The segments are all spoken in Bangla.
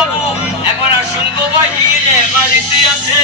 বাবু এখন আর শুনব বাহিরে বাড়িতে আছে।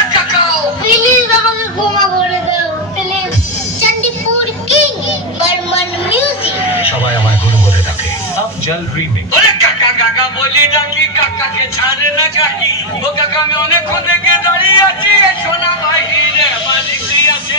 এ কাকাও প্লিজ আমাকে ক্ষমা করে দাও please Chandipur king Barman music সবাই আমায় গুরু বলে ডাকে। আফজল রিমিক্স ওরে কাকা কাকা বলি ডাকি কাকাকে ছাড়ে না কাকি ও কাকা আমি অনেকক্ষণ থেকে দাঁড়িয়ে আছি সোনা বাহিরে বাড়িতে আছে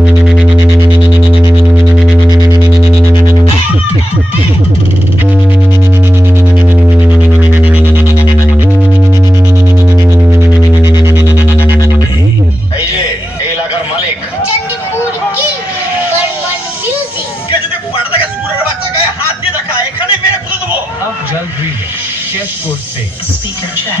রিমিক্স শেষ করছে Speaker check.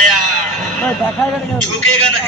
ঢুকেগা না